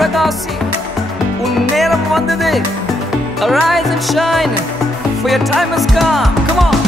புரதாசி உன் நேரம் Arise and shine, for your time has come. Come on.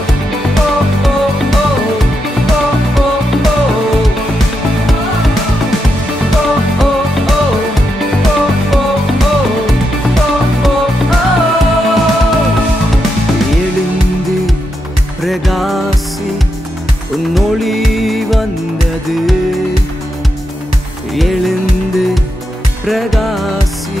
ஆசி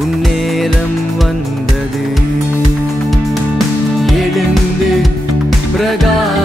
உன்னேரம் வந்தது. எழுந்து பிரகாஷ்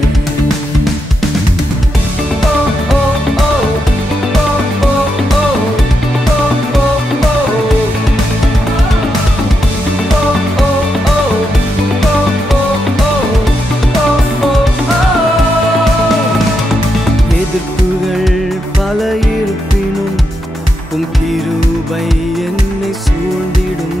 கிருபை என்னை சூழ்ந்திடும்.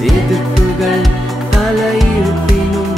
எதிர்ப்புகள் தலையிருப்பினும்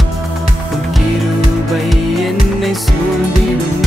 கிருபை என்னை சூழ்ந்திடும்.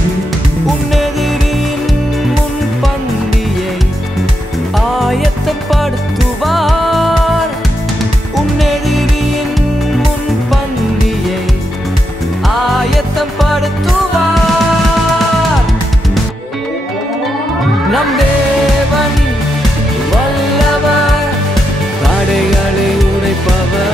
உன்னெதிரின் முன் பந்தியை ஆயத்தப்படுத்துவார். உன்னெதிரியின் முன் பந்தியை ஆயத்தப்படுத்துவார். நம்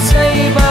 say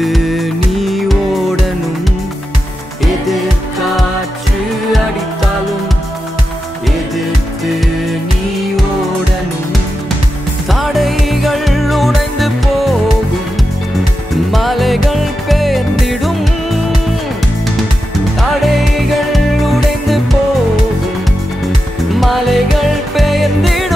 你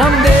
Hernández.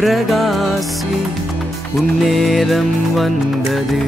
பிரகாசி உன்னேரம் வந்தது.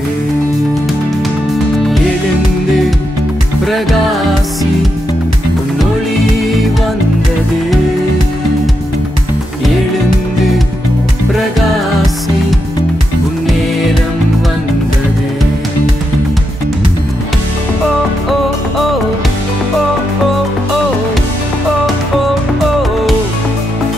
எழுந்து பிரகாசி